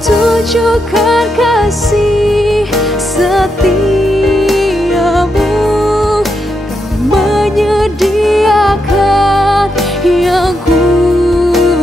tunjukkan kasih setiamu. Menyediakan yang ku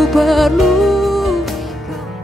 perlu.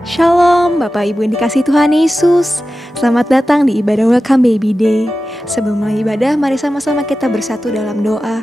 Shalom Bapak Ibu yang dikasih Tuhan Yesus. Selamat datang di ibadah Welcome Baby Day. Sebelum mulai ibadah mari sama-sama kita bersatu dalam doa.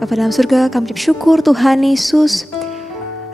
Bapak dalam surga kami syukur Tuhan Yesus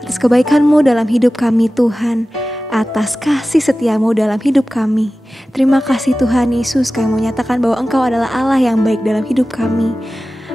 Atas kebaikanmu dalam hidup kami Tuhan. Atas kasih setiamu dalam hidup kami. Terima kasih Tuhan Yesus. Kami mau nyatakan bahwa Engkau adalah Allah yang baik dalam hidup kami.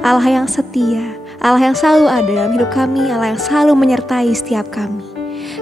Allah yang setia Allah yang selalu ada dalam hidup kami Allah yang selalu menyertai setiap kami.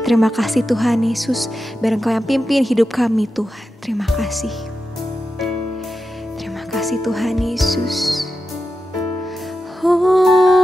Terima kasih Tuhan Yesus. Biar Engkau yang pimpin hidup kami Tuhan. Terima kasih. Terima kasih Tuhan Yesus. Oh,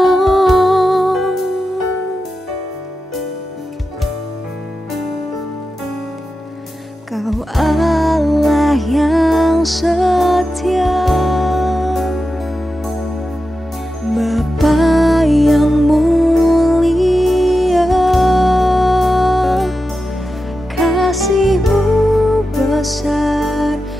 yang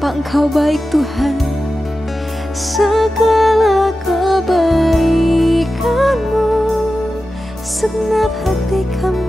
Betapa engkau baik Tuhan. Segala kebaikanmu Segenap hati kami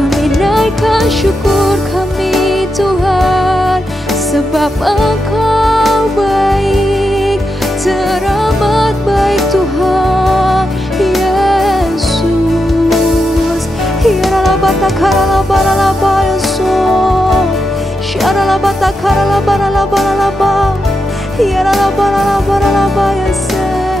barala ba Yesus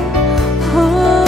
Oh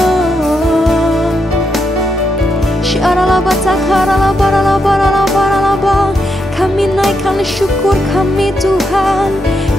Syaralabatakaralambaralabaralabaralaba. Kami naikkan syukur kami Tuhan.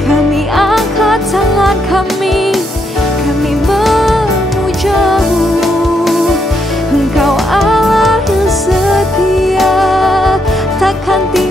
Kami angkat tangan kami Kami memujamu Engkau Allah yang setia. Takkan tinggalkan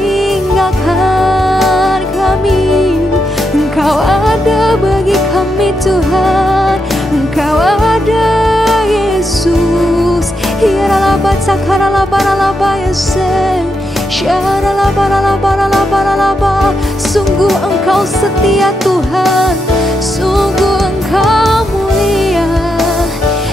Tuhan Engkau ada Yesus. Hiralabatakaralambaralaba Yesus Syaralabaralabaralabaralaba Sungguh engkau setia Tuhan. Sungguh engkau mulia.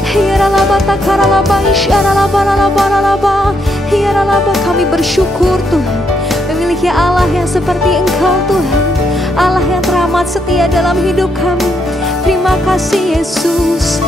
Hiralabatakaralaba Isyaralabaralabaralaba Hiralaba kami bersyukur Tuhan. Memiliki Allah yang seperti engkau Tuhan Allah yang teramat setia dalam hidup kami. Terima kasih Yesus.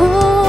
Oh.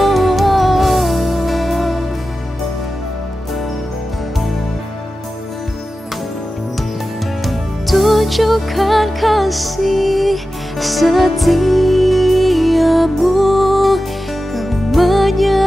Tunjukkan kasih setiamu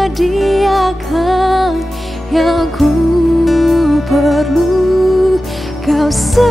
menyediakan yang ku perlu. Kau setia,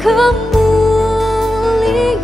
kemuliaan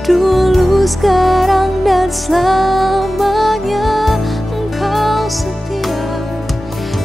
Dulu, sekarang, dan selamanya. Engkau setia.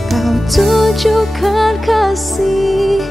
Kau tunjukkan kasih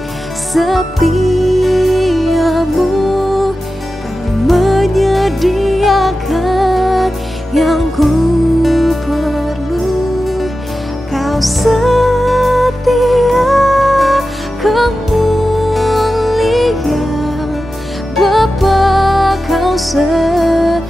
setia.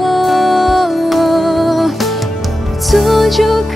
Oh, Tunjukkan kasih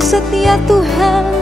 setia Tuhan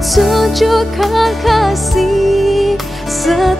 Tunjukkan kasih. Setiamu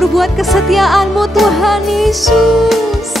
bersyukur buat kesetiaanmu Tuhan Yesus.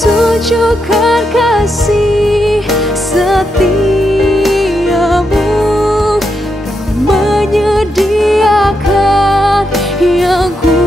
Tunjukkan kasih setiamu. Kau menyediakan yang ku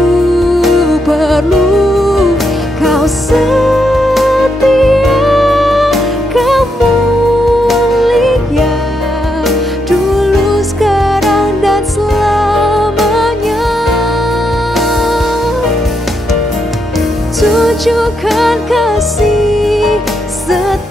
perlu. Kau setia Tunjukkan kasih setiamu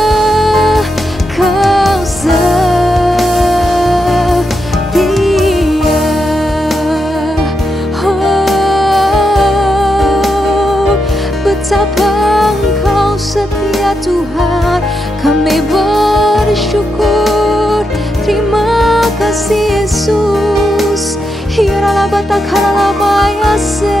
Hirala batakala mayase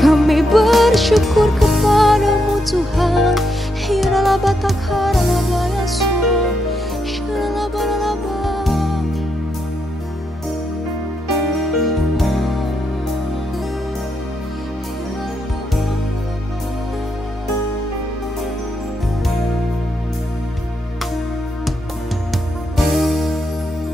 Kami bersyukur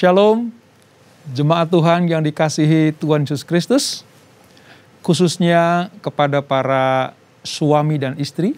Shalom, jemaat Tuhan yang dikasihi Tuhan Yesus Kristus, khususnya kepada para suami dan istri,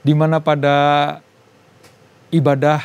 di mana pada ibadah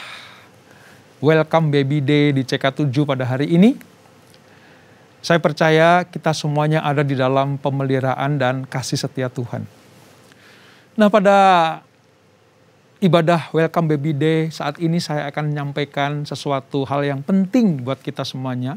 Welcome Baby Day di CK7 pada hari ini, saya percaya kita semuanya ada di dalam pemeliharaan dan kasih setia Tuhan. Nah pada ibadah Welcome Baby Day saat ini saya akan menyampaikan sesuatu hal yang penting buat kita semuanya.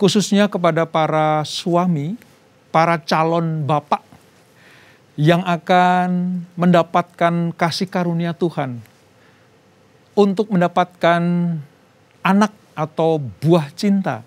Khususnya kepada para suami, para calon bapak yang akan mendapatkan kasih karunia Tuhan untuk mendapatkan anak atau buah cinta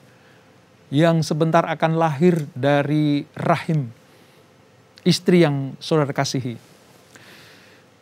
yang sebentar akan lahir dari rahim istri yang saudara kasihi.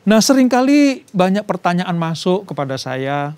Nah, sering kali banyak pertanyaan masuk kepada saya,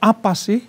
apa sih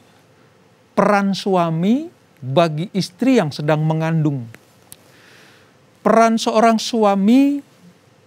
peran suami bagi istri yang sedang mengandung? Peran seorang suami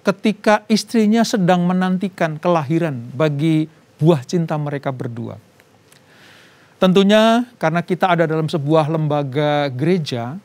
ketika istrinya sedang menantikan kelahiran bagi buah cinta mereka berdua. Tentunya karena kita ada dalam sebuah lembaga gereja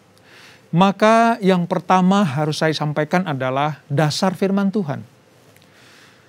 Maka yang pertama harus saya sampaikan adalah dasar firman Tuhan.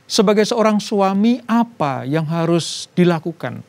Sebagai seorang suami, apa yang harus dilakukan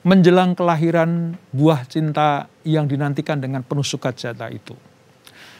menjelang kelahiran buah cinta yang dinantikan dengan penuh sukacita itu?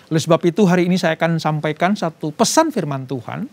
Oleh sebab itu, hari ini saya akan sampaikan satu pesan firman Tuhan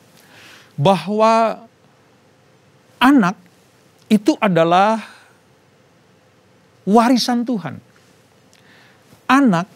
bahwa anak itu adalah warisan Tuhan. Anak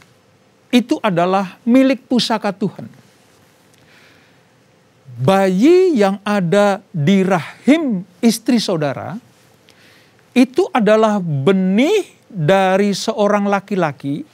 itu adalah milik pusaka Tuhan. Bayi yang ada di rahim istri saudara itu adalah benih dari seorang laki-laki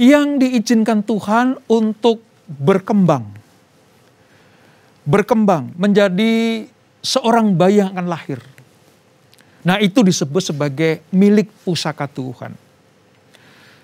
yang diizinkan Tuhan untuk berkembang. Berkembang menjadi seorang bayi yang akan lahir. Nah, itu disebut sebagai milik pusaka Tuhan.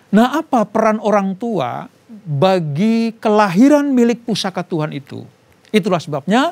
Nah, apa peran orang tua bagi kelahiran milik pusaka Tuhan itu? Itulah sebabnya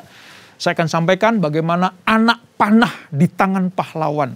saya akan sampaikan bagaimana anak panah di tangan pahlawan.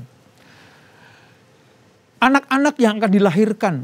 Anak-anak yang akan dilahirkan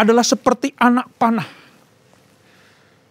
adalah seperti anak panah.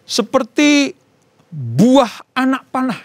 Seperti buah anak panah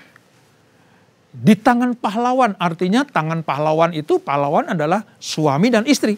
di tangan pahlawan. Artinya tangan pahlawan itu pahlawan adalah suami dan istri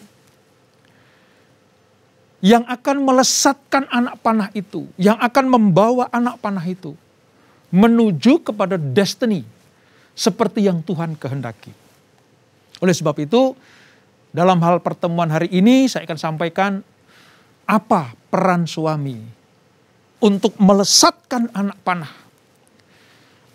yang akan melesatkan anak panah itu, yang akan membawa anak panah itu menuju kepada destiny seperti yang Tuhan kehendaki. Oleh sebab itu, dalam hal pertemuan hari ini saya akan sampaikan apa peran suami untuk melesatkan anak panah,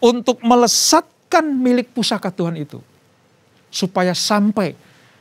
untuk melesatkan milik pusaka Tuhan itu, supaya sampai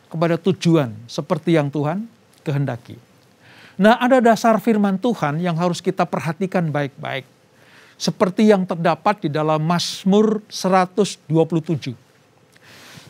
kepada tujuan seperti yang Tuhan kehendaki. Nah, ada dasar firman Tuhan yang harus kita perhatikan baik-baik. Seperti yang terdapat di dalam Mazmur 127.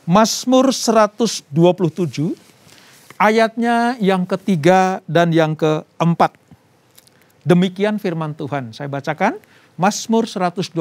Mazmur 127 ayatnya yang ketiga dan yang keempat. Demikian firman Tuhan. Saya bacakan Mazmur 127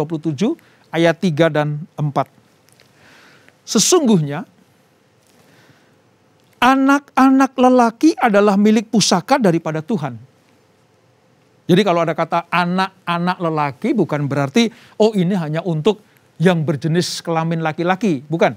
ayat 3 dan 4. Sesungguhnya anak-anak lelaki adalah milik pusaka daripada Tuhan. Jadi kalau ada kata anak-anak lelaki bukan berarti oh ini hanya untuk yang berjenis kelamin laki-laki, bukan.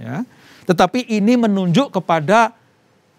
Ya. Tetapi ini menunjuk kepada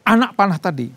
anak panah tadi.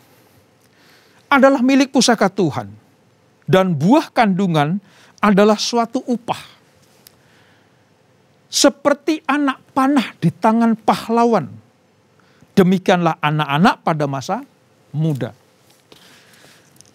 Adalah milik pusaka Tuhan. Dan buah kandungan adalah suatu upah. Seperti anak panah di tangan pahlawan Demikianlah anak-anak pada masa muda.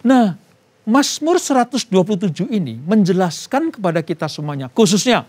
Nah, Mazmur 127 ini menjelaskan kepada kita semuanya, khususnya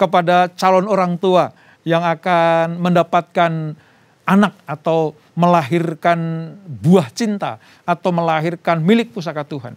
kepada calon orang tua yang akan mendapatkan anak atau melahirkan buah cinta atau melahirkan milik pusaka Tuhan.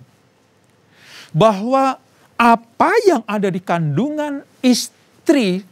Bahwa apa yang ada di kandungan istri,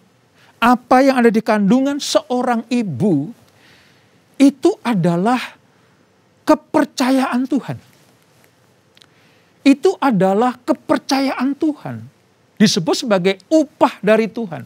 apa yang ada di kandungan seorang ibu itu adalah kepercayaan Tuhan. Itu adalah kepercayaan Tuhan. Disebut sebagai upah dari Tuhan.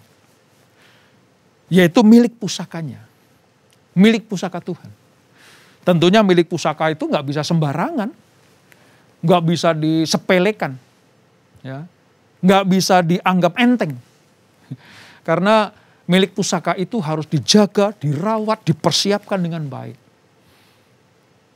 Yaitu milik pusakanya. Milik pusaka Tuhan. Tentunya milik pusaka itu nggak bisa sembarangan. Nggak bisa disepelekan. Ya, nggak bisa dianggap enteng. Karena milik pusaka itu harus dijaga, dirawat, dipersiapkan dengan baik.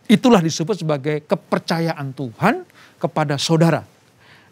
Itulah disebut sebagai kepercayaan Tuhan kepada saudara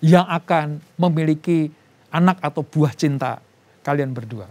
yang akan memiliki anak atau buah cinta kalian berdua.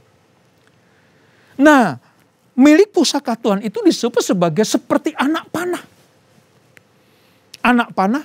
Nah, milik pusaka Tuhan itu disebut sebagai seperti anak panah. Anak panah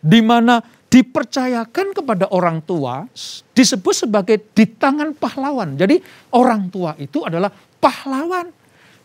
di mana dipercayakan kepada orang tua disebut sebagai di tangan pahlawan. Jadi orang tua itu adalah pahlawan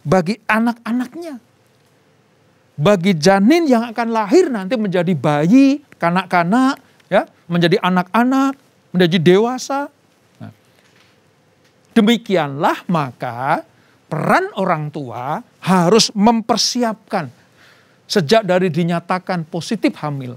bagi anak-anaknya. Bagi janin yang akan lahir nanti menjadi bayi, kanak-kanak, ya, menjadi anak-anak, menjadi dewasa. Nah, demikianlah maka peran orang tua harus mempersiapkan sejak dari dinyatakan positif hamil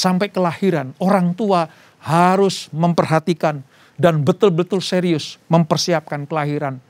sampai kelahiran, orang tua harus memperhatikan dan betul-betul serius mempersiapkan kelahiran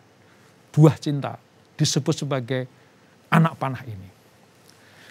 buah cinta disebut sebagai anak panah ini.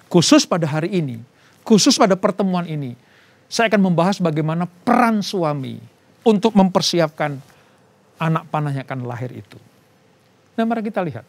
khusus pada hari ini, khusus pada pertemuan ini, saya akan membahas bagaimana peran suami untuk mempersiapkan anak panahnya akan lahir itu. Nah mari kita lihat.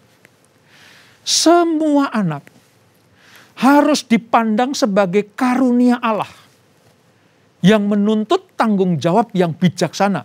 Semua anak harus dipandang sebagai karunia Allah yang menuntut tanggung jawab yang bijaksana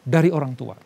dari orang tua.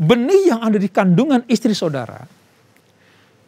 Benih yang ada di kandungan istri saudara,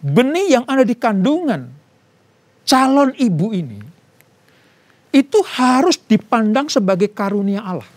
benih yang ada di kandungan calon ibu ini, itu harus dipandang sebagai karunia Allah.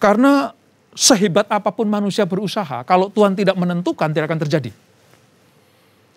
Karena sehebat apa pun manusia berusaha, kalau Tuhan tidak menentukan tidak akan terjadi.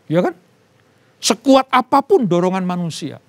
Ya kan? Sekuat apa pun dorongan manusia,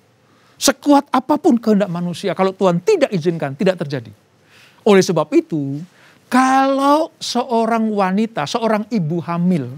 sekuat apa pun kehendak manusia, kalau Tuhan tidak izinkan tidak terjadi. Oleh sebab itu, kalau seorang wanita, seorang ibu hamil,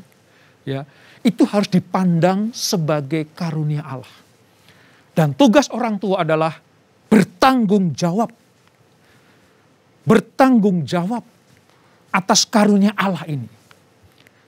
ya, itu harus dipandang sebagai karunia Allah. Dan tugas orang tua adalah bertanggung jawab. Bertanggung jawab atas karunia Allah ini.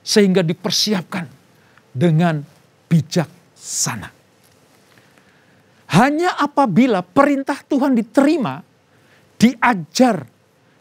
Sehingga dipersiapkan dengan bijaksana. Hanya apabila perintah Tuhan diterima, diajar,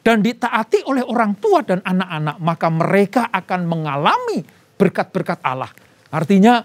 dan ditaati oleh orang tua dan anak-anak, maka mereka akan mengalami berkat-berkat Allah. Artinya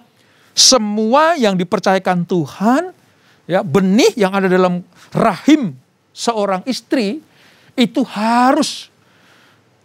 semua yang dipercayakan Tuhan, ya benih yang ada dalam rahim seorang istri itu harus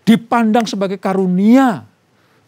dipandang sebagai karunia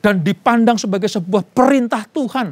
dan dipandang sebagai sebuah perintah Tuhan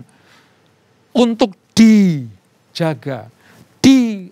untuk dijaga,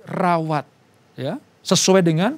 dirawat ya, sesuai dengan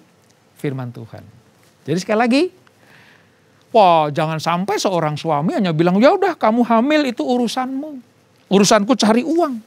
firman Tuhan. Jadi sekali lagi, wah jangan sampai seorang suami hanya bilang, ya udah kamu hamil itu urusanmu. Urusanku cari uang.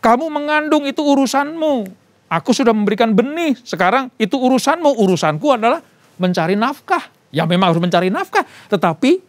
Kamu mengandung itu urusanmu. Aku sudah memberikan benih, sekarang itu urusanmu. Urusanku adalah mencari nafkah. Ya memang harus mencari nafkah, tetapi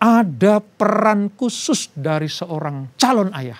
ada peran khusus dari seorang calon ayah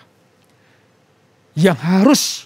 yang harus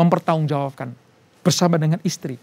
mempertanggungjawabkan bersama dengan istri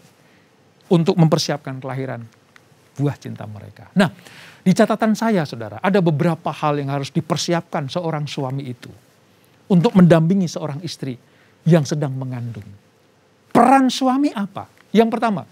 untuk mempersiapkan kelahiran buah cinta mereka. Nah, di catatan saya saudara, ada beberapa hal yang harus dipersiapkan seorang suami itu untuk mendampingi seorang istri yang sedang mengandung. Peran suami apa? Yang pertama,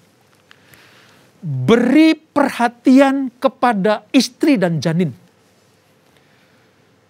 beri perhatian kepada istri dan janin.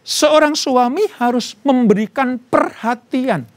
Seorang suami harus memberikan perhatian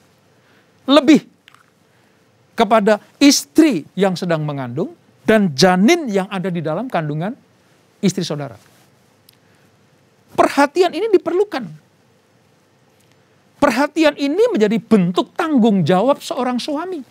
lebih kepada istri yang sedang mengandung dan janin yang ada di dalam kandungan istri saudara. Perhatian ini diperlukan. Perhatian ini menjadi bentuk tanggung jawab seorang suami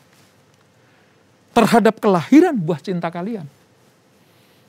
terhadap kelahiran buah cinta kalian.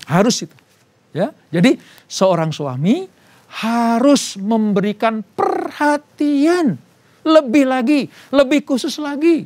Harus itu. Ya. Jadi seorang suami harus memberikan perhatian lebih lagi, lebih khusus lagi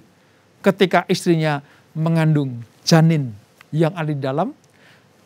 ketika istrinya mengandung janin yang ada di dalam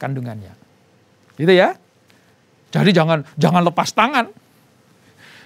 kandungannya. Gitu ya. Jadi jangan jangan lepas tangan.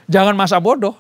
Jangan masa bodoh.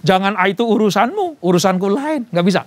Jangan ah, itu urusanmu, urusanku lain, nggak bisa.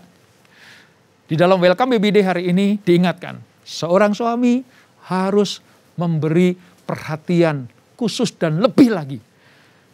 Di dalam welcome BBD hari ini diingatkan, seorang suami harus memberi perhatian khusus dan lebih lagi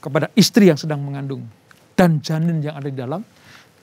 kepada istri yang sedang mengandung dan janin yang ada di dalam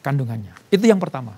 kandungannya. Itu yang pertama.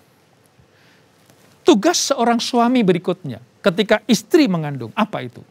Tugas seorang suami berikutnya ketika istri mengandung, apa itu?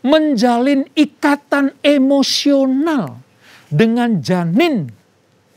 Menjalin ikatan emosional dengan janin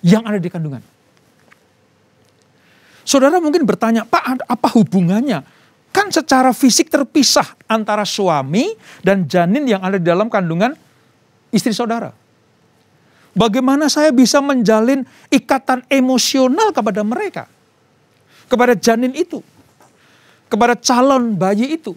yang ada di kandungan. Saudara mungkin bertanya, Pak apa hubungannya? Kan secara fisik terpisah antara suami dan janin yang ada di dalam kandungan istri saudara. Bagaimana saya bisa menjalin ikatan emosional kepada mereka? Kepada janin itu. Kepada calon bayi itu.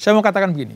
Saya mau katakan begini.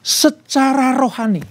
Secara rohani.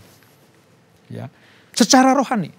ya, Secara rohani.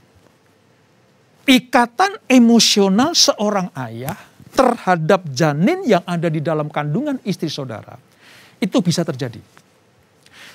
Ikatan emosional seorang ayah terhadap janin yang ada di dalam kandungan istri saudara. Itu bisa terjadi.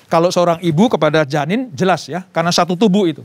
Kalau seorang ibu kepada janin jelas ya, karena satu tubuh itu.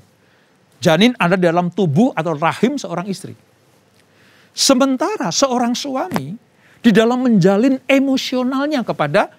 Janin ada dalam tubuh atau rahim seorang istri. Sementara seorang suami di dalam menjalin emosionalnya kepada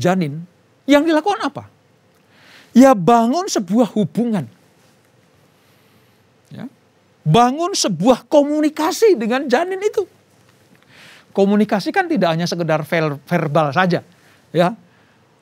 janin, yang dilakukan apa? Ya bangun sebuah hubungan. Ya. Bangun sebuah komunikasi dengan janin itu. Komunikasi kan tidak hanya sekedar verbal saja, ya.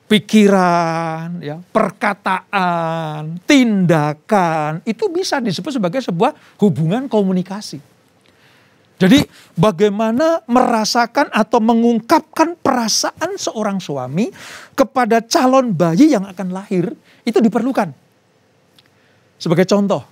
Pikiran, ya, perkataan, tindakan itu bisa disebut sebagai sebuah hubungan komunikasi. Jadi bagaimana merasakan atau mengungkapkan perasaan seorang suami kepada calon bayi yang akan lahir itu diperlukan. Sebagai contoh,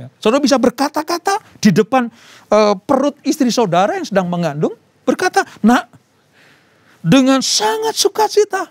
ya, saudara bisa berkata-kata di depan uh, perut istri saudara yang sedang mengandung, berkata, nak, dengan sangat sukacita,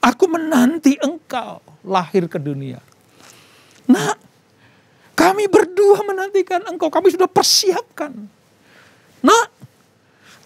aku menanti engkau lahir ke dunia. Nak, kami berdua menantikan engkau, kami sudah persiapkan. Nak,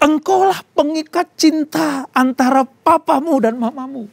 engkaulah pengikat cinta antara papamu dan mamamu.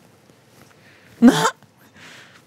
Nak,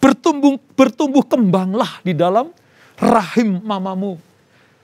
bertumbuh bertumbuh kembanglah di dalam rahim mamamu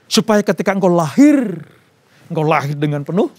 supaya ketika engkau lahir engkau lahir dengan penuh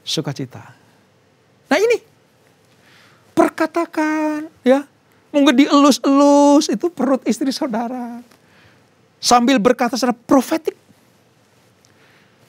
sukacita. Nah ini perkatakan ya. Mungkin dielus-elus itu perut istri saudara. Sambil berkata secara profetik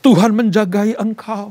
Tuhan menjagai engkau.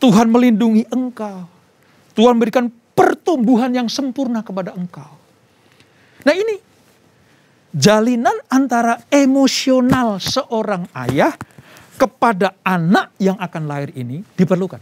Tuhan melindungi engkau. Tuhan memberikan pertumbuhan yang sempurna kepada engkau. Nah ini jalinan antara emosional seorang ayah kepada anak yang akan lahir ini diperlukan.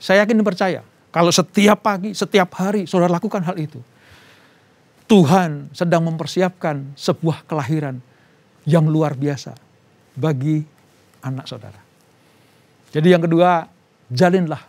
Saya yakin dan percaya kalau setiap pagi, setiap hari saudara lakukan hal itu. Tuhan sedang mempersiapkan sebuah kelahiran yang luar biasa bagi anak saudara. Jadi yang kedua, jalinlah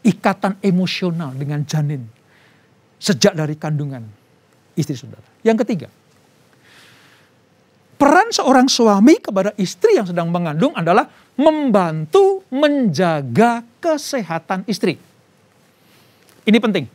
ikatan emosional dengan janin sejak dari kandungan istri saudara. Yang ketiga, peran seorang suami kepada istri yang sedang mengandung adalah membantu menjaga kesehatan istri. Ini penting.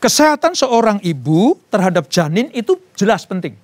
Kesehatan seorang ibu terhadap janin itu jelas penting.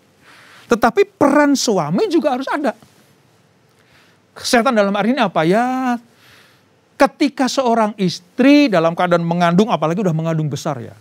Tetapi peran suami juga harus ada. Kesehatan dalam hari ini apa ya? Ketika seorang istri dalam keadaan mengandung, apalagi udah mengandung besar ya.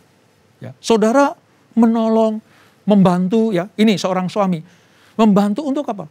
Ya, saudara menolong, membantu ya. Ini seorang suami membantu untuk apa?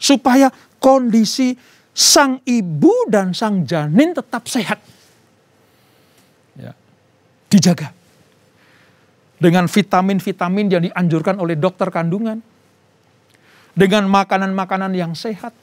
Supaya kondisi sang ibu dan sang janin tetap sehat. Dijaga. Dengan vitamin-vitamin yang dianjurkan oleh dokter kandungan. Dengan makanan-makanan yang sehat.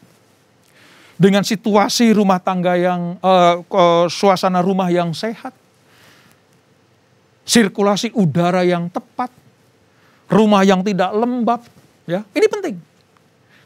Dengan situasi rumah tangga yang, uh, suasana rumah yang sehat sirkulasi udara yang tepat, rumah yang tidak lembab, ya. Ini penting.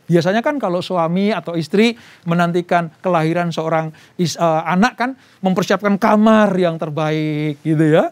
Biasanya kan kalau suami atau istri menantikan kelahiran seorang is, uh, anak kan mempersiapkan kamar yang terbaik gitu ya.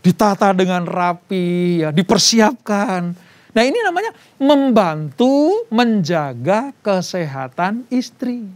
Ditata dengan rapi, ya, dipersiapkan. Nah, ini namanya membantu menjaga kesehatan istri.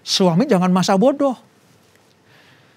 Suami jangan masa bodoh.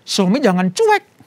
Suami jangan cuek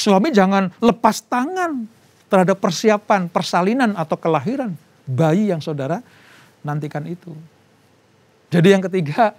Suami jangan lepas tangan terhadap persiapan persalinan atau kelahiran bayi yang saudara nantikan itu. Jadi yang ketiga,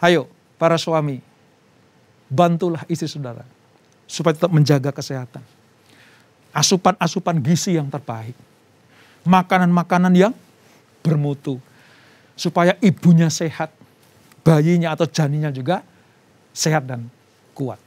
ayo para suami, bantulah istri saudara supaya tetap menjaga kesehatan. Asupan-asupan gizi yang terbaik. Makanan-makanan yang bermutu. Supaya ibunya sehat, bayinya atau janinnya juga sehat dan kuat.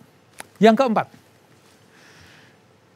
Yang keempat,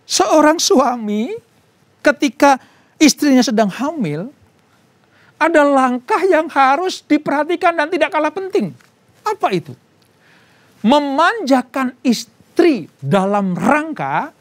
Seorang suami ketika istrinya sedang hamil, ada langkah yang harus diperhatikan dan tidak kalah penting. Apa itu? Memanjakan istri dalam rangka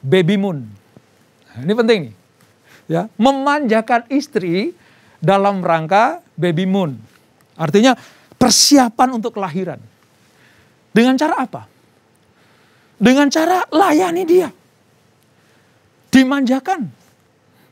baby moon. Nah, ini penting nih. Ya, memanjakan istri dalam rangka baby moon. Artinya persiapan untuk kelahiran. Dengan cara apa? Dengan cara layani dia dimanjakan.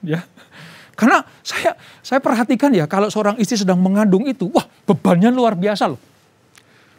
Ya. Karena saya saya perhatikan ya kalau seorang istri sedang mengandung itu, wah bebannya luar biasa loh.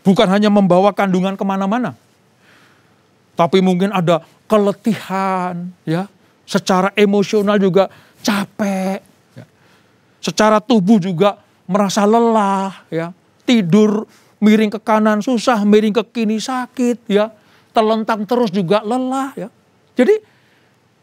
Bukan hanya membawa kandungan ke mana-mana. Tapi mungkin ada keletihan, ya, secara emosional juga capek, ya. secara tubuh juga merasa lelah, ya, tidur miring ke kanan susah, miring ke kiri sakit, ya, telentang terus juga lelah, ya. Jadi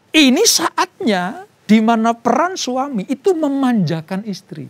Ini saatnya di mana peran suami itu memanjakan istri.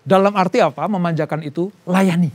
Dalam arti apa? Memanjakan itu layani.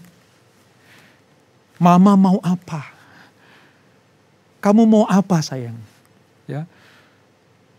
Mama mau apa? Kamu mau apa sayang? Ya.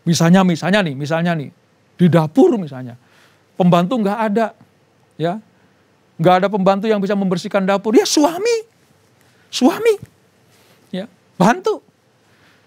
Misalnya, misalnya nih, misalnya nih, di dapur misalnya, pembantu nggak ada, ya, nggak ada pembantu yang bisa membersihkan dapur, ya suami, suami, ya, bantu.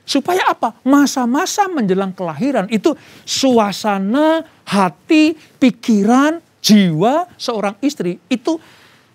Supaya apa? Masa-masa menjelang kelahiran itu suasana, hati, pikiran, jiwa seorang istri itu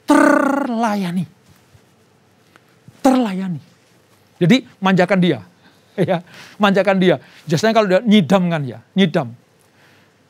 terlayani. Terlayani. Jadi manjakan dia. ya, manjakan dia. Biasanya kalau dia nyidam kan ya, nyidam.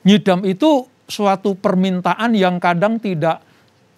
Nyidam itu suatu permintaan yang kadang tidak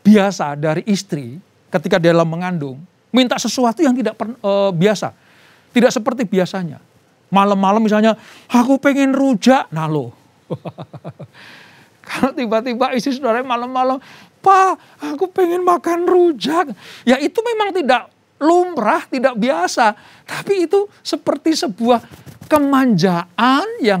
biasa dari istri ketika dalam mengandung. Minta sesuatu yang tidak per, e, biasa tidak seperti biasanya. Malam-malam misalnya, aku pengen rujak. Nah lo. Kalau tiba-tiba isi saudara malam-malam, Pak, aku pengen makan rujak. Ya itu memang tidak lumrah, tidak biasa. Tapi itu seperti sebuah kemanjaan yang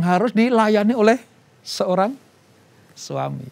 harus dilayani oleh seorang suami.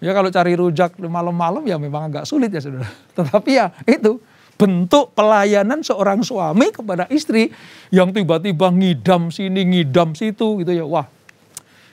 Ya kalau cari rujak malam-malam ya memang agak sulit ya saudara. Tetapi ya itu bentuk pelayanan seorang suami kepada istri yang tiba-tiba ngidam sini, ngidam situ gitu ya. Wah,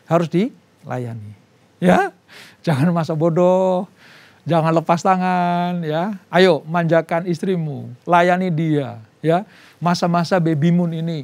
harus dilayani. Ya, jangan masa bodoh, jangan lepas tangan ya. Ayo manjakan istrimu, layani dia ya. Masa-masa baby moon ini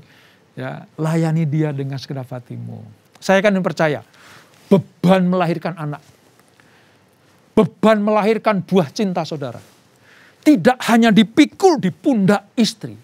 ya, layani dia dengan segenap hatimu. Saya kan percaya beban melahirkan anak. Beban melahirkan buah cinta saudara tidak hanya dipikul di pundak istri.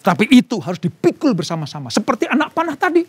Tapi itu harus dipikul bersama-sama. Seperti anak panah tadi.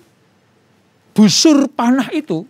Busur panah itu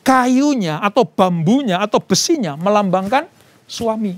kayunya atau bambunya atau besinya melambangkan suami.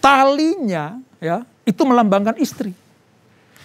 Talinya ya itu melambangkan istri.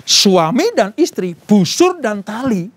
Suami dan istri, busur dan tali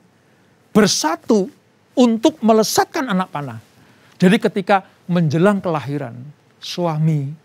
bersatu untuk melesatkan anak panah. Jadi ketika menjelang kelahiran, suami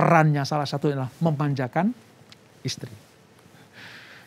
perannya salah satu adalah memanjakan istri.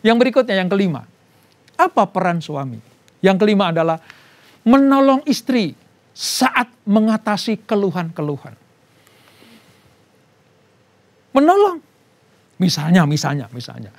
Yang berikutnya yang kelima, apa peran suami? Yang kelima adalah menolong istri saat mengatasi keluhan-keluhan. Menolong. Misalnya, misalnya, misalnya.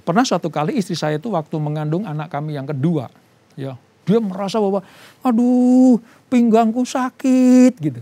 Pernah suatu kali istri saya itu waktu mengandung anak kami yang kedua, ya, dia merasa bahwa aduh, pinggangku sakit gitu.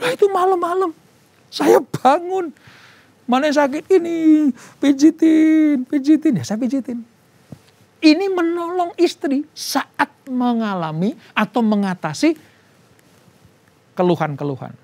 Nah, itu malam-malam saya bangun. Mana yang sakit ini, pijitin, pijitin. Ya saya pijitin. Ini menolong istri saat mengalami atau mengatasi keluhan-keluhan.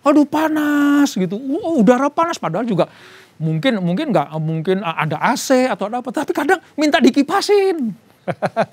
Aduh panas gitu, oh, udara panas padahal juga mungkin mungkin nggak mungkin ada AC atau ada apa, tapi kadang minta dikipasin,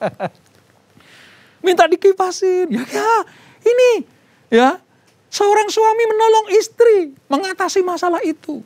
minta dikipasin, ya, ya ini ya Seorang suami menolong istri mengatasi masalah itu.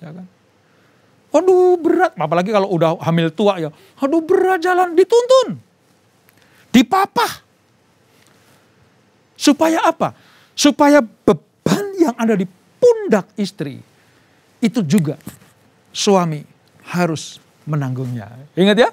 Ya kan? Aduh berat, apalagi kalau udah hamil tua ya. Aduh berat jalan, dituntun. Dipapah. Supaya apa? Supaya beban yang ada di pundak istri itu juga suami harus menanggungnya. Ingat ya,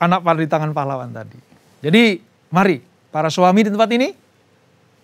anak pada di tangan pahlawan tadi. Jadi mari para suami di tempat ini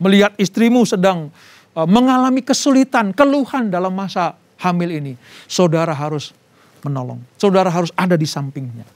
melihat istrimu sedang uh, mengalami kesulitan, keluhan dalam masa hamil ini, saudara harus menolong. Saudara harus ada di sampingnya.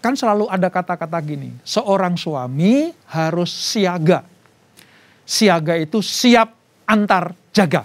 Kan selalu ada kata-kata gini, seorang suami harus siaga. Siaga itu siap antar jaga.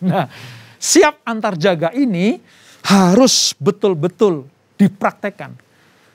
Nah, siap antar jaga ini harus betul-betul dipraktekkan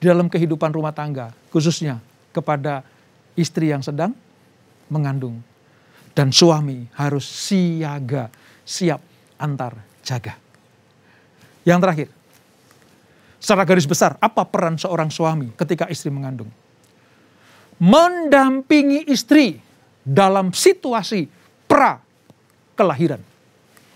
di dalam kehidupan rumah tangga, khususnya kepada istri yang sedang mengandung. Dan suami harus siaga, siap antar jaga. Yang terakhir, secara garis besar, apa peran seorang suami ketika istri mengandung? Mendampingi istri dalam situasi pra kelahiran.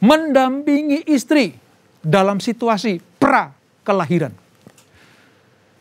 Mendampingi istri dalam situasi pra kelahiran.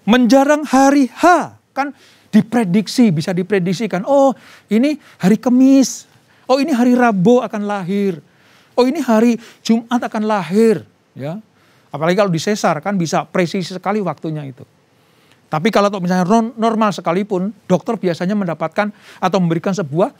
Menjarang hari H, kan diprediksi, bisa diprediksikan. Oh ini hari Kamis, oh ini hari Rabu akan lahir, oh ini hari Jumat akan lahir. Ya. Apalagi kalau di sesar kan bisa presisi sekali waktunya itu. Tapi kalau misalnya normal sekalipun, dokter biasanya mendapatkan atau memberikan sebuah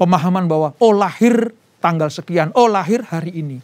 pemahaman bahwa oh lahir tanggal sekian, oh lahir hari ini.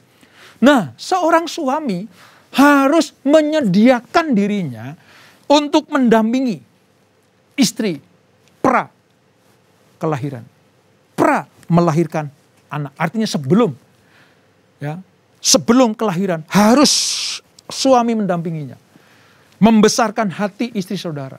Nah, seorang suami harus menyediakan dirinya untuk mendampingi istri pra kelahiran. Pra melahirkan anak. Artinya sebelum ya, sebelum kelahiran harus suami mendampinginya membesarkan hati istri saudara,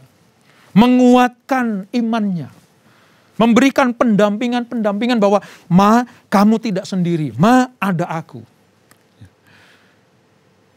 menguatkan imannya, memberikan pendampingan-pendampingan bahwa ma kamu tidak sendiri, ma ada aku.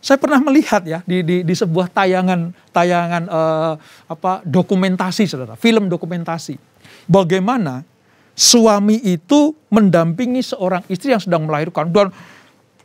Saya pernah melihat ya di, di, di sebuah tayangan tayangan uh, apa dokumentasi saudara, film dokumentasi, bagaimana suami itu mendampingi seorang istri yang sedang melahirkan dan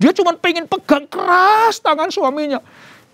dia cuma pengen pegang keras tangan suaminya.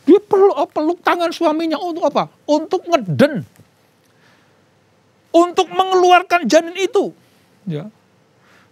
Dia peluk, oh, peluk tangan suaminya untuk apa? Untuk ngeden. Untuk mengeluarkan janin itu. Ya.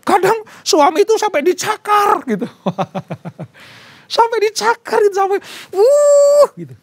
Kadang suami itu sampai dicakar gitu. sampai dicakar itu sampai wuh gitu.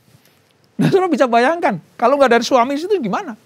Nah, saudara bisa bayangkan, kalau nggak dari suami itu gimana?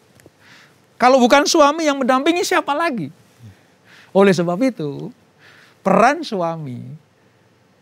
Kalau bukan suami yang mendampingi siapa lagi? Oleh sebab itu, peran suami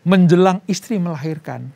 menjelang istri melahirkan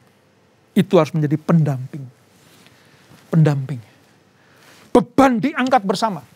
itu harus menjadi pendamping. Pendamping. Beban diangkat bersama.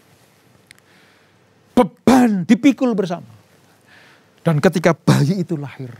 Beban dipikul bersama. Dan ketika bayi itu lahir,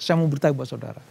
saya mau bertanya buat saudara,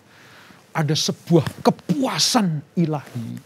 ada sebuah kepuasan ilahi.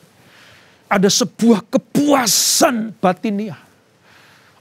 Ada sebuah kepuasan batiniah.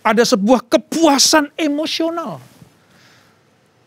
Ada sebuah kepuasan emosional.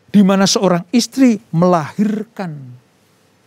Di mana seorang istri melahirkan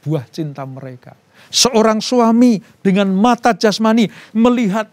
buah cinta mereka. Seorang suami dengan mata jasmani melihat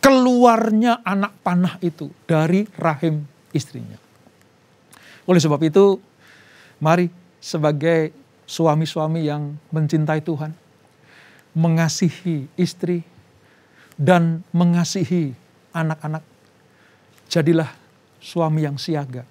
keluarnya anak panah itu dari rahim istrinya. Oleh sebab itu, mari sebagai suami-suami yang mencintai Tuhan, mengasihi istri, dan mengasihi anak-anak, jadilah suami yang siaga,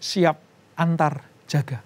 siap antar jaga.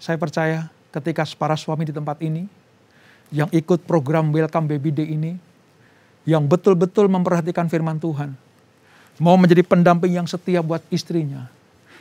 Saya percaya ketika para suami di tempat ini yang ikut program Welcome Baby Day ini, yang betul-betul memperhatikan firman Tuhan, mau menjadi pendamping yang setia buat istrinya,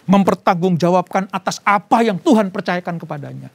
mempertanggungjawabkan atas apa yang Tuhan percayakan kepadanya,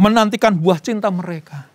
menantikan buah cinta mereka,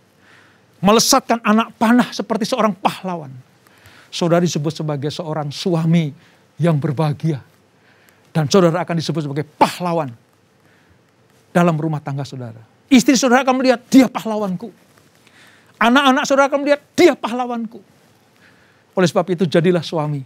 melesatkan anak panah seperti seorang pahlawan. Saudara disebut sebagai seorang suami yang berbahagia. Dan saudara akan disebut sebagai pahlawan dalam rumah tangga saudara. Istri saudara akan melihat dia pahlawanku. Anak-anak saudara akan melihat dia pahlawanku. Oleh sebab itu jadilah suami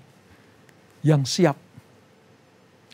yang siap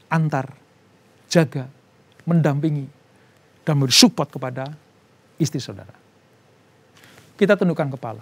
antar, jaga, mendampingi, dan memberi support kepada istri saudara. Kita tundukkan kepala.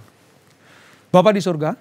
Bapak di surga,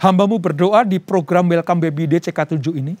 hambamu berdoa di program Welcome Baby Day CK7 ini.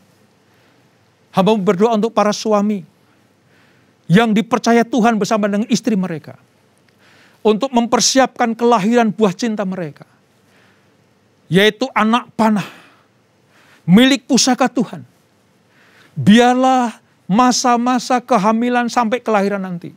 Hambamu berdoa untuk para suami yang dipercaya Tuhan bersama dengan istri mereka untuk mempersiapkan kelahiran buah cinta mereka, yaitu anak panah milik pusaka Tuhan. Biarlah masa-masa kehamilan sampai kelahiran nanti.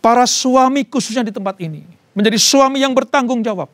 Para suami khususnya di tempat ini menjadi suami yang bertanggung jawab,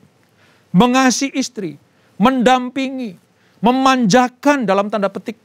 mengasihi istri, mendampingi, memanjakan dalam tanda petik,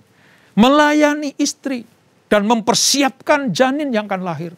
melayani istri, dan mempersiapkan janin yang akan lahir.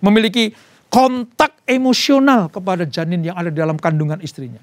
Memiliki kontak emosional kepada janin yang ada di dalam kandungan istrinya.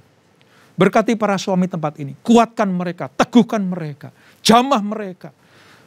Berkati para suami tempat ini, kuatkan mereka, teguhkan mereka, jamah mereka.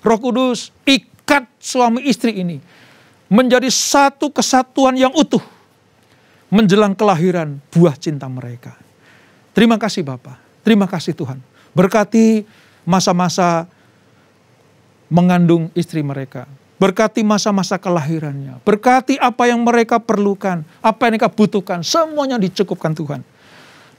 Roh Kudus ikat suami istri ini menjadi satu kesatuan yang utuh menjelang kelahiran buah cinta mereka. Terima kasih Bapak, terima kasih Tuhan. Berkati masa-masa mengandung istri mereka. Berkati masa-masa kelahirannya. Berkati apa yang mereka perlukan. Apa yang mereka butuhkan. Semuanya dicukupkan Tuhan.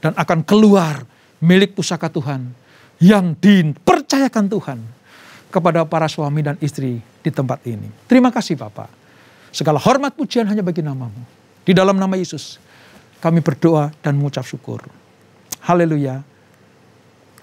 Dan akan keluar milik pusaka Tuhan. Yang dipercayakan Tuhan. Kepada para suami dan istri di tempat ini. Terima kasih Bapak. Segala hormat pujian hanya bagi namamu. Di dalam nama Yesus. Kami berdoa dan mengucap syukur. Haleluya.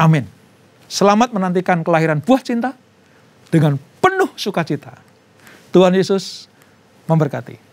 Amin. Selamat menantikan kelahiran buah cinta dengan penuh sukacita. Tuhan Yesus memberkati.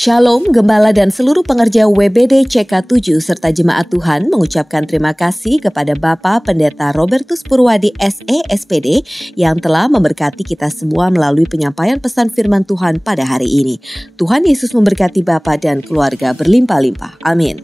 Shalom, Gembala dan seluruh pengerja WBD CK7 serta Jemaat Tuhan mengucapkan terima kasih kepada Bapak Pendeta Robertus Purwadi SE SPD yang telah memberkati kita semua melalui penyampaian pesan firman Tuhan pada hari ini. Tuhan Yesus memberkati Bapak dan keluarga berlimpah-limpah. Amin.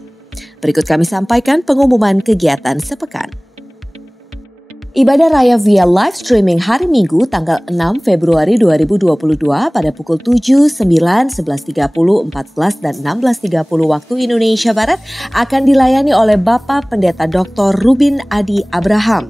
Berikut kami sampaikan pengumuman kegiatan sepekan. Ibadah raya via live streaming hari Minggu tanggal 6 Februari 2022 pada pukul 7, 9, 11.30, 14, dan 16.30 waktu Indonesia Barat akan dilayani oleh Bapak Pendeta Dr. Rubin Adi Abraham.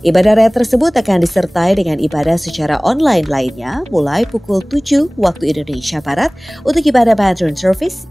Ibadah raya tersebut akan disertai dengan ibadah secara online lainnya mulai pukul 7 waktu Indonesia Barat untuk ibadah patron service,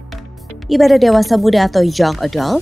ibadah dewasa muda atau young adult,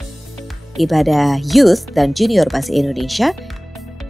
ibadah youth dan junior bahasa Indonesia,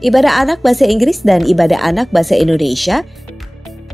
ibadah anak bahasa Inggris dan ibadah anak bahasa Indonesia,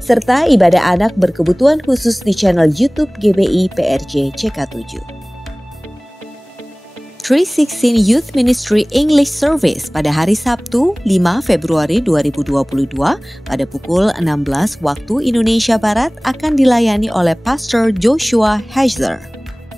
serta ibadah anak berkebutuhan khusus di channel YouTube GBI PRJ CK7. 316 Youth Ministry English Service pada hari Sabtu 5 Februari 2022 pada pukul 16 waktu Indonesia Barat akan dilayani oleh Pastor Joshua Hazer.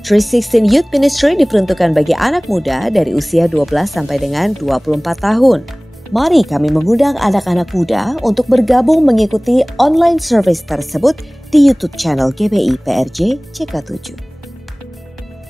316 Youth Ministry diperuntukkan bagi anak muda dari usia 12 sampai dengan 24 tahun. Mari kami mengundang anak-anak muda untuk bergabung mengikuti online service tersebut di YouTube channel GBI PRJ CK7.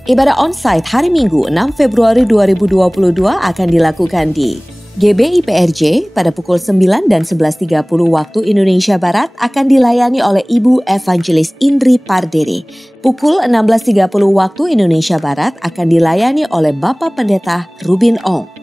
Ibadah onsite hari Minggu 6 Februari 2022 akan dilakukan di GBI PRJ pada pukul 9 dan 11.30 waktu Indonesia Barat akan dilayani oleh Ibu Evangelis Indri Pardere. Pukul 16.30 waktu Indonesia Barat akan dilayani oleh Bapak Pendeta Rubin Ong.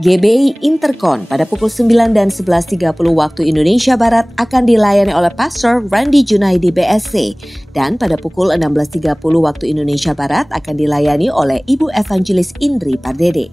GBI Intercon pada pukul 9 dan 11.30 waktu Indonesia Barat akan dilayani oleh Pastor Randy Junaidi BSC dan pada pukul 16.30 waktu Indonesia Barat akan dilayani oleh Ibu Evangelis Indri Pardede.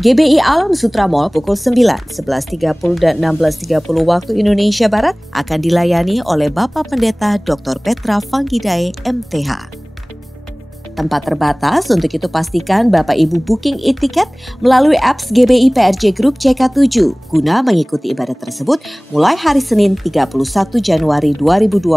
GBI Alam Sutra Mall pukul 9, 11.30 dan 16.30 waktu Indonesia Barat akan dilayani oleh Bapak Pendeta Dr. Petra Fanggidae MTH. Tempat terbatas, untuk itu pastikan Bapak Ibu booking e-tiket melalui apps GBI PRJ Group CK7 guna mengikuti ibadah tersebut mulai hari Senin 31 Januari 2022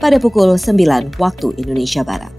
pada pukul 9 waktu Indonesia Barat.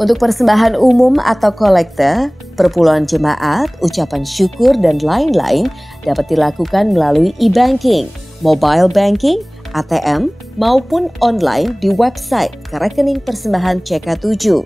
Untuk persembahan umum atau kolektor, perpuluhan jemaat, ucapan syukur, dan lain-lain dapat dilakukan melalui e-banking, mobile banking, ATM, maupun online di website ke rekening persembahan CK7.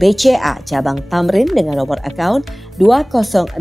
BCA cabang Tamrin dengan nomor account 206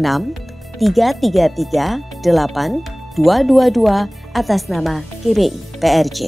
333 8 222 atas nama KBI PRJ.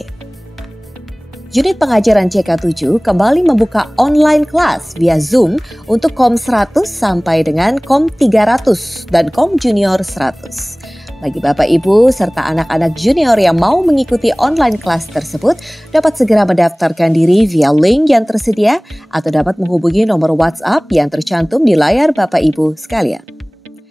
Unit pengajaran CK7 kembali membuka online kelas via Zoom untuk KOM 100 sampai dengan KOM 300 dan KOM Junior 100. Bagi Bapak Ibu serta anak-anak junior yang mau mengikuti online kelas tersebut dapat segera mendaftarkan diri via link yang tersedia atau dapat menghubungi nomor WhatsApp yang tercantum di layar Bapak Ibu sekalian.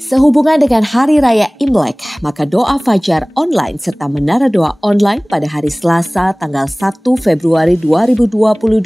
Sehubungan dengan Hari Raya Imlek, maka doa fajar online serta menara doa online pada hari Selasa tanggal 1 Februari 2022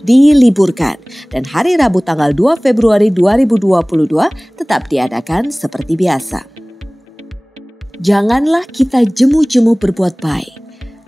diliburkan dan hari Rabu tanggal 2 Februari 2022 tetap diadakan seperti biasa. Janganlah kita jemu-jemu berbuat baik,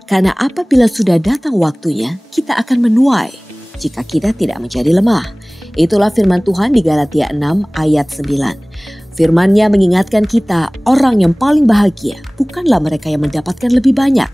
karena apabila sudah datang waktunya, kita akan menuai jika kita tidak menjadi lemah. Itulah firman Tuhan di Galatia 6 ayat 9. Firmannya mengingatkan kita, orang yang paling bahagia bukanlah mereka yang mendapatkan lebih banyak,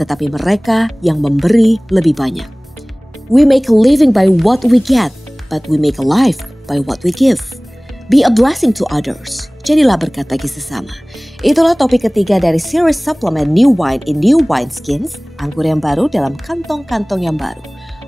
tetapi mereka yang memberi lebih banyak. We make a living by what we get, but we make a life by what we give. Be a blessing to others. Jadilah berkat bagi sesama. Itulah topik ketiga dari series suplemen New Wine in New Wine Skins, anggur yang baru dalam kantong-kantong yang baru.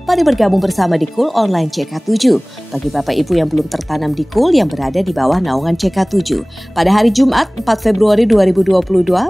Mari bergabung bersama di Cool Online CK7 bagi Bapak Ibu yang belum tertanam di Cool yang berada di bawah naungan CK7. Pada hari Jumat 4 Februari 2022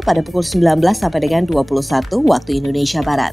pada pukul 19 sampai dengan 21 waktu Indonesia Barat.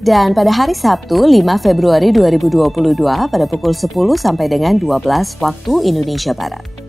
Dan pada hari Sabtu 5 Februari 2022 pada pukul 10 sampai dengan 12 waktu Indonesia Barat.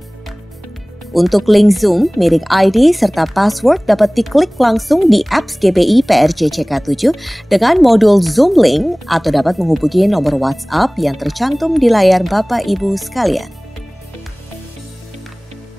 Untuk link Zoom, mirip ID serta password dapat diklik langsung di apps GBI PRJCK7 dengan modul Zoom Link atau dapat menghubungi nomor WhatsApp yang tercantum di layar Bapak Ibu sekalian.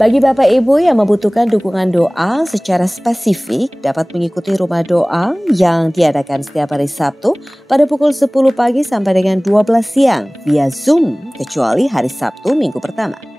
Bagi Bapak Ibu yang membutuhkan dukungan doa secara spesifik dapat mengikuti rumah doa yang diadakan setiap hari Sabtu pada pukul 10 pagi sampai dengan 12 siang via Zoom kecuali hari Sabtu minggu pertama.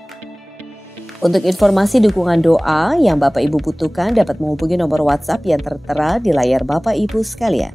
Untuk informasi dukungan doa yang Bapak Ibu butuhkan dapat menghubungi nomor WhatsApp yang tertera di layar Bapak Ibu sekalian.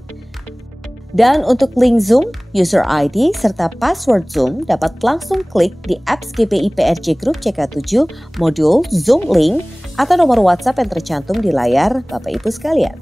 Dan untuk link Zoom, user ID, serta password Zoom dapat langsung klik di apps GPI PRJ Group CK7 modul Zoom Link atau nomor WhatsApp yang tercantum di layar Bapak Ibu sekalian.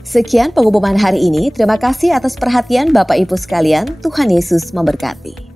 Sekian pengumuman hari ini. Terima kasih atas perhatian Bapak Ibu sekalian. Tuhan Yesus memberkati.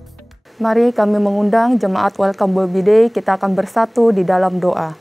Mari kami mengundang jemaat Welcome Baby Day, kita akan bersatu di dalam doa.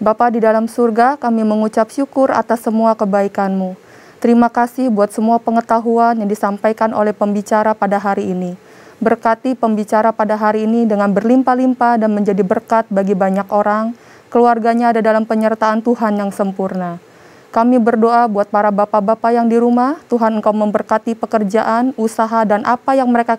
Bapa di dalam surga, kami mengucap syukur atas semua kebaikan-Mu. Terima kasih buat semua pengetahuan yang disampaikan oleh pembicara pada hari ini. Berkati pembicara pada hari ini dengan berlimpah-limpah dan menjadi berkat bagi banyak orang. Keluarganya ada dalam penyertaan Tuhan yang sempurna. Kami berdoa buat para bapak-bapak yang di rumah, Tuhan Engkau memberkati pekerjaan, usaha, dan apa yang mereka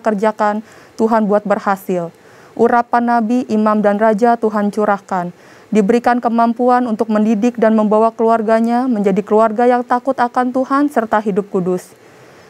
kerjakan, Tuhan buat berhasil. Urapan nabi, imam, dan raja Tuhan curahkan diberikan kemampuan untuk mendidik dan membawa keluarganya menjadi keluarga yang takut akan Tuhan serta hidup kudus.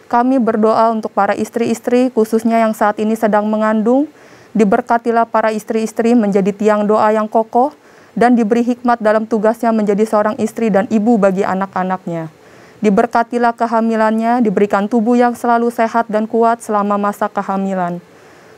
Kami berdoa untuk para istri-istri, khususnya yang saat ini sedang mengandung, diberkatilah para istri-istri menjadi tiang doa yang kokoh dan diberi hikmat dalam tugasnya menjadi seorang istri dan ibu bagi anak-anaknya. Diberkatilah kehamilannya, diberikan tubuh yang selalu sehat dan kuat selama masa kehamilan.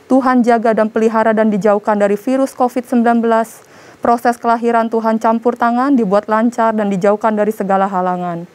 Tuhan jaga dan pelihara dan dijauhkan dari virus COVID-19, proses kelahiran Tuhan campur tangan, dibuat lancar, dan dijauhkan dari segala halangan.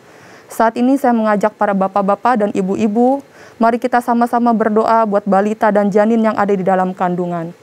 Saat ini saya mengajak para bapak-bapak dan ibu-ibu, mari kita sama-sama berdoa buat balita dan janin yang ada di dalam kandungan.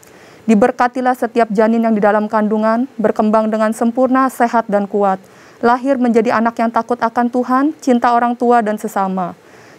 Diberkatilah setiap janin yang di dalam kandungan, berkembang dengan sempurna, sehat, dan kuat. Lahir menjadi anak yang takut akan Tuhan, cinta orang tua dan sesama.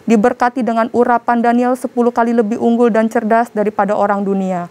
Diberkati dengan urapan Daniel 10 kali lebih unggul dan cerdas daripada orang dunia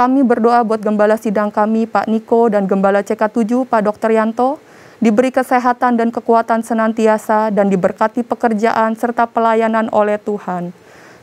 kami berdoa buat gembala sidang kami, Pak Niko, dan gembala CK7, Pak Dr. Yanto, diberi kesehatan dan kekuatan senantiasa, dan diberkati pekerjaan serta pelayanan oleh Tuhan.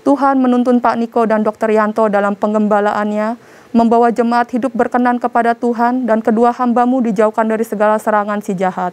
Tuhan menuntun Pak Niko dan Dr. Yanto dalam penggembalaannya, membawa jemaat hidup berkenan kepada Tuhan, dan kedua hambamu dijauhkan dari segala serangan si jahat.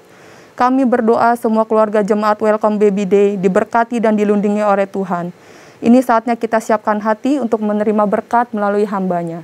Kami berdoa semua keluarga jemaat Welcome Baby Day diberkati dan dilindungi oleh Tuhan. Ini saatnya kita siapkan hati untuk menerima berkat melalui hambanya.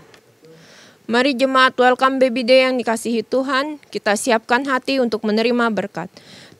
Mari jemaat welcome baby day yang dikasihi Tuhan, kita siapkan hati untuk menerima berkat.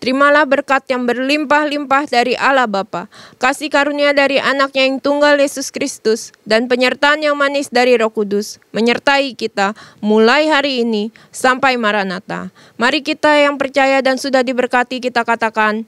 Terimalah berkat yang berlimpah-limpah dari Allah Bapa, kasih karunia dari anaknya yang tunggal Yesus Kristus, dan penyertaan yang manis dari roh kudus, menyertai kita mulai hari ini sampai Maranatha. Mari kita yang percaya dan sudah diberkati kita katakan,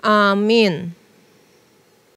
Amin.